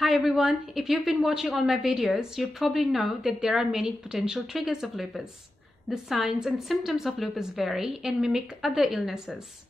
Hi everyone, if you've been watching all my videos, you probably know that there are many potential triggers of lupus. The signs and symptoms of lupus vary and mimic other illnesses.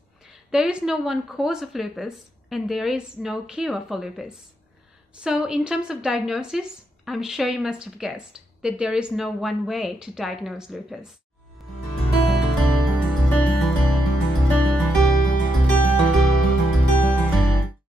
There is no one cause of lupus and there is no cure for lupus. So in terms of diagnosis, I'm sure you must have guessed that there is no one way to diagnose lupus.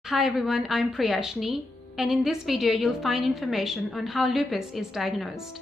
Hi everyone, I'm Priyashni and in this video you'll find information on how lupus is diagnosed.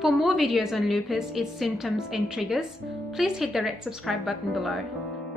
For more videos on lupus, its symptoms and triggers, please hit the red subscribe button below.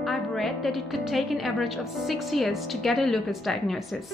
I've read that it could take an average of 6 years to get a lupus diagnosis.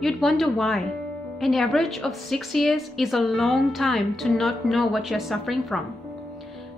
You'd wonder why. An average of 6 years is a long time to not know what you're suffering from.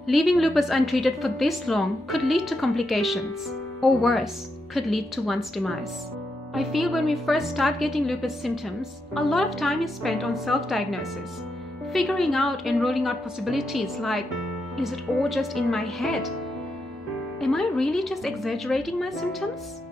Leaving lupus untreated for this long could lead to complications, or worse, could lead to one's demise. I feel when we first start getting lupus symptoms, a lot of time is spent on self-diagnosis, figuring out and ruling out possibilities like, is it all just in my head? Am I really just exaggerating my symptoms?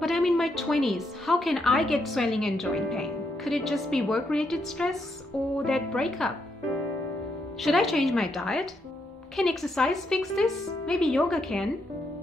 But I'm in my 20s, how can I get swelling and joint pain? Could it just be work-related stress or that breakup? Should I change my diet? Can exercise fix this? Maybe yoga can.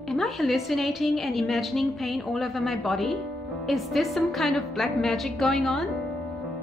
Am I hallucinating and imagining pain all over my body? Is this some kind of black magic going on?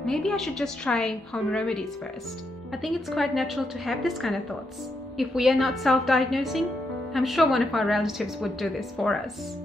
Maybe I should just try home remedies first. I think it's quite natural to have this kind of thoughts. If we are not self-diagnosing, I'm sure one of our relatives would do this for us.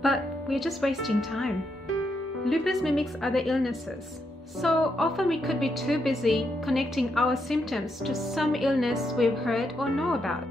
But we're just wasting time. Lupus mimics other illnesses, so often we could be too busy connecting our symptoms to some illness we've heard or know about.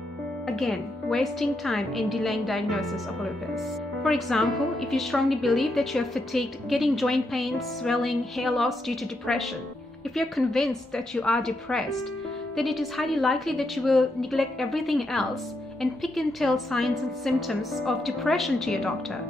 Again, wasting time and delaying diagnosis of lupus. For example, if you strongly believe that you are fatigued, getting joint pain, swelling, hair loss due to depression, if you're convinced that you are depressed, then it is highly likely that you will neglect everything else and pick and tell signs and symptoms of depression to your doctor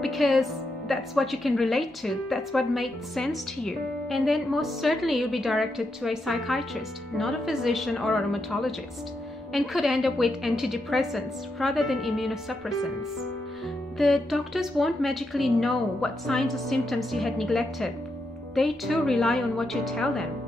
because that's what you can relate to, that's what makes sense to you. And then most certainly you'll be directed to a psychiatrist, not a physician or a rheumatologist, and could end up with antidepressants rather than immunosuppressants. The doctors won't magically know what signs or symptoms you had neglected. They too rely on what you tell them.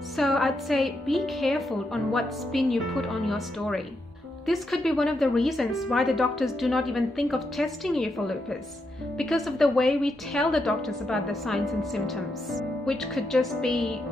So I'd say be careful on what spin you put on your story. This could be one of the reasons why the doctors do not even think of testing you for lupus, because of the way we tell the doctors about the signs and symptoms, which could just be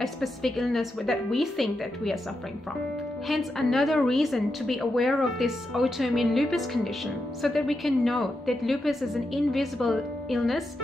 a specific illness that we think that we are suffering from. Hence another reason to be aware of this autoimmune lupus condition so that we can know that lupus is an invisible illness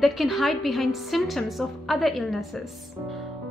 that can hide behind symptoms of other illnesses.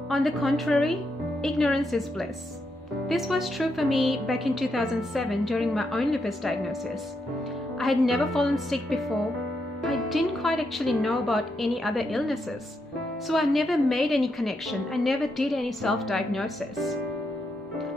On the contrary, ignorance is bliss. This was true for me back in 2007 during my own lupus diagnosis. I had never fallen sick before. I didn't quite actually know about any other illnesses. So I never made any connection. I never did any self-diagnosis.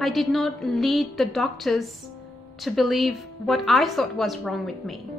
I did not lead the doctors to believe what I thought was wrong with me.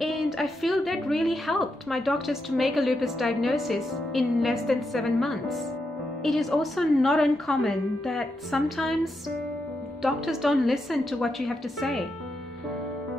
And I feel that really helped my doctors to make a lupus diagnosis in less than seven months. It is also not uncommon that sometimes doctors don't listen to what you have to say.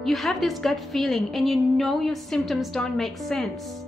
You have this gut feeling and you know your symptoms don't make sense.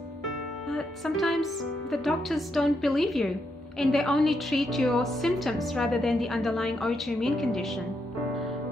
But sometimes the doctors don't believe you and they only treat your symptoms rather than the underlying autoimmune condition.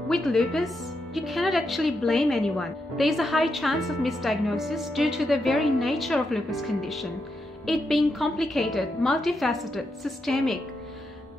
With lupus, you cannot actually blame anyone. There is a high chance of misdiagnosis due to the very nature of lupus condition, it being complicated, multifaceted, systemic,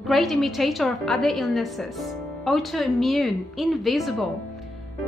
great imitator of other illnesses, autoimmune, invisible,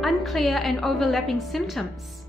unclear and overlapping symptoms.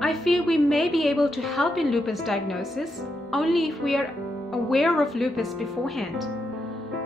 I feel we may be able to help in lupus diagnosis only if we are aware of lupus beforehand.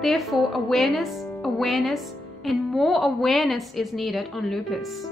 Therefore, awareness, awareness, and more awareness is needed on lupus.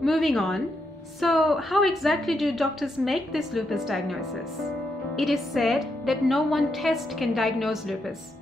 Moving on, so how exactly do doctors make this lupus diagnosis? It is said that no one test can diagnose lupus.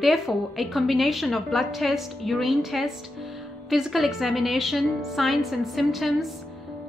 Therefore, a combination of blood test, urine test, physical examination, signs and symptoms,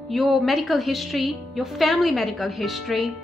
your medical history, your family medical history,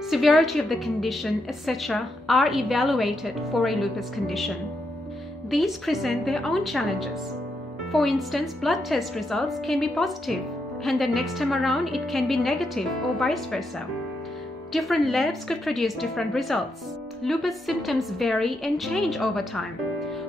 severity of the condition, etc., are evaluated for a lupus condition. These present their own challenges. For instance, blood test results can be positive, and the next time around it can be negative or vice versa. different labs could produce different results. Lupus symptoms vary and change over time.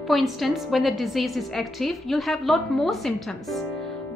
For instance, when the disease is active, you'll have a lot more symptoms.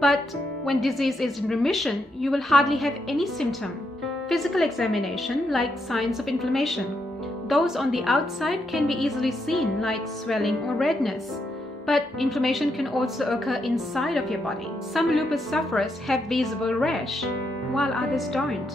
But when disease is in remission, you will hardly have any symptom. Physical examination, like signs of inflammation. Those on the outside can be easily seen, like swelling or redness. But inflammation can also occur inside of your body. Some lupus sufferers have visible rash, while others don't.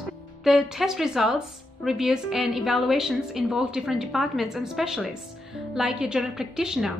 The test results, reviews, and evaluations involve different departments and specialists, like your general practitioner,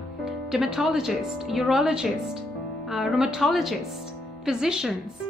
dermatologist, urologist, uh, rheumatologist, physicians.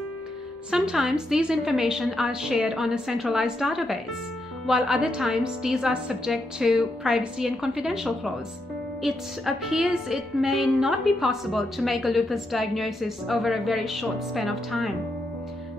Sometimes these information are shared on a centralized database, while other times these are subject to privacy and confidential clause. It appears it may not be possible to make a lupus diagnosis over a very short span of time.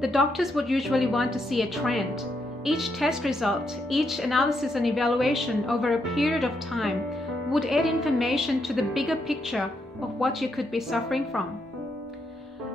The doctors would usually want to see a trend. Each test result, each analysis and evaluation over a period of time would add information to the bigger picture of what you could be suffering from.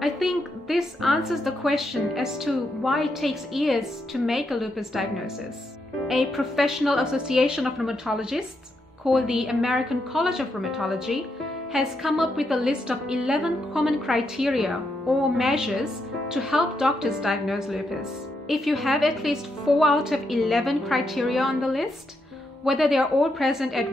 I think this answers the question as to why it takes years to make a lupus diagnosis. A professional association of rheumatologists called the American College of Rheumatology has come up with a list of 11 common criteria or measures to help doctors diagnose lupus. If you have at least 4 out of 11 criteria on the list, whether they are all present at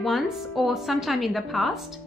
once or sometime in the past,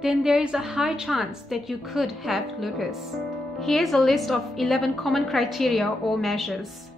then there is a high chance that you could have lupus. Here's a list of 11 common criteria or measures.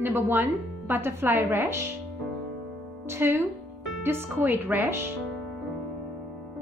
Number 1. Butterfly rash 2. Discoid rash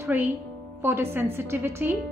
3. Photosensitivity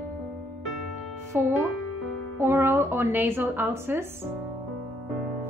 4. Oral or nasal ulcers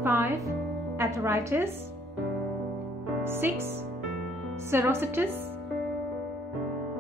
5. Arthritis 6. Serositis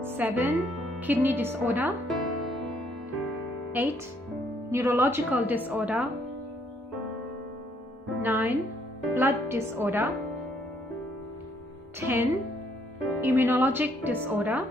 7. Kidney disorder 8 neurological disorder. 9 blood disorder. 10 immunologic disorder.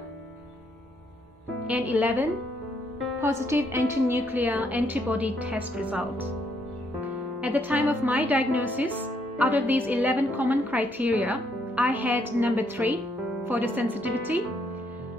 And 11 positive anti-nuclear antibody test result. At the time of my diagnosis out of these 11 common criteria I had number 3 photosensitivity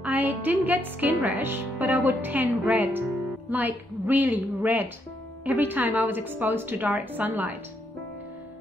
I didn't get skin rash but I would turn red like really red every time I was exposed to direct sunlight.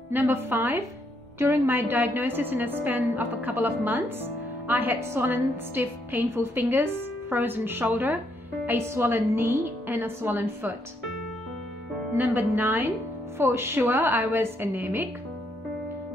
Number five, during my diagnosis in a span of a couple of months, I had swollen, stiff, painful fingers, frozen shoulder, a swollen knee, and a swollen foot. Number nine, for sure I was anemic.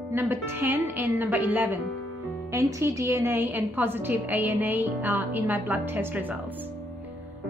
Number 10 and number 11, anti-DNA and positive ANA uh, in my blood test results.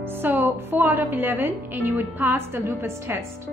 So 4 out of 11 and you would pass the lupus test.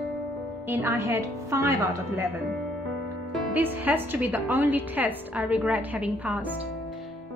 And I had 5 out of 11. This has to be the only test I regret having passed.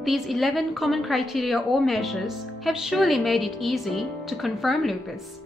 These 11 common criteria or measures have surely made it easy to confirm lupus.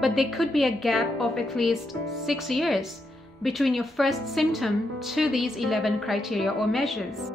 But there could be a gap of at least 6 years between your first symptom to these 11 criteria or measures.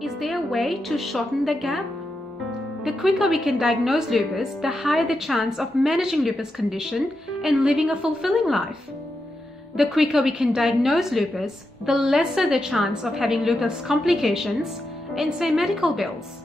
Is there a way to shorten the gap the quicker we can diagnose lupus, the higher the chance of managing lupus condition and living a fulfilling life. The quicker we can diagnose lupus, the lesser the chance of having lupus complications and say medical bills.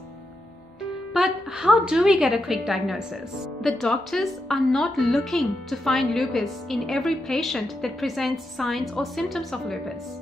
But how do we get a quick diagnosis? The doctors are not looking to find lupus in every patient that presents signs or symptoms of lupus.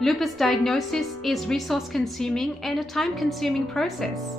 Lupus diagnosis is resource consuming and a time consuming process.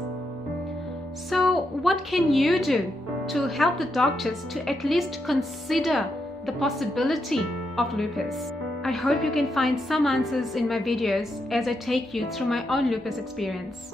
So, what can you do to help the doctors to at least consider the possibility of lupus? I hope you can find some answers in my videos as I take you through my own lupus experience.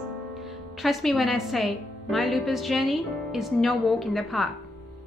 Trust me when I say my lupus journey is no walk in the park.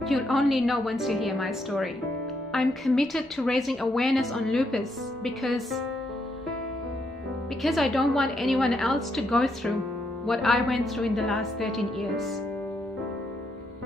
You'll only know once you hear my story. I'm committed to raising awareness on lupus because because I don't want anyone else to go through what I went through in the last 13 years.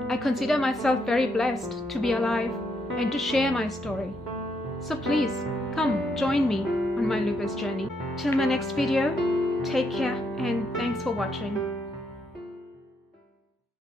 I consider myself very blessed to be alive and to share my story. So please come join me on my lupus journey. Till my next video, take care and thanks for watching.